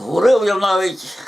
Говорив я навіть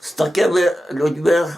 з такими людьми,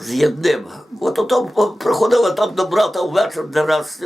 з єдним. От то приходили там до брата ввечері, де раз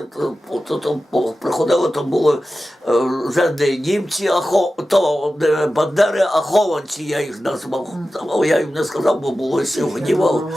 приходили, то були е, вже не німці, а хо, то не бандери, а хованці я їх назвав. Там, Я їм не сказав, бо було сів гнівав,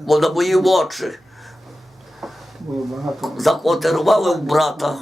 бо на мої очі заквартирували в брата.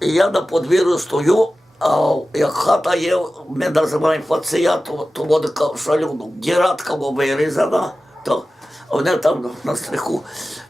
І я на подвір'ю стою, а як хата є, ми називаємо фація, то, то вода шалюну, діратка вирізана, то вони там на стриху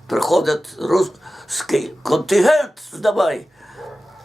приходить русський контингент, здавай.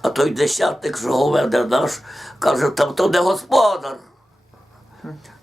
А той десятник, що говеде наш, каже, там то не господар.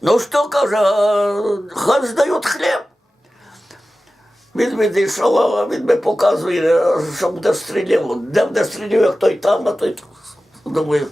Ну що, каже, хай здають хліб. Він відійшов, а він мені показує, що буде стріляв. Де буде стріляв, як той там, а той тут. Думаю.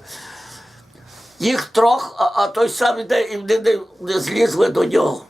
Їх трьох, а, а той сам іде і вони не, не злізли до нього.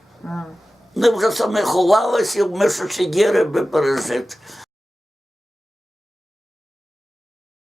Вони вже самі ховалися, в мишучі діри би пережити.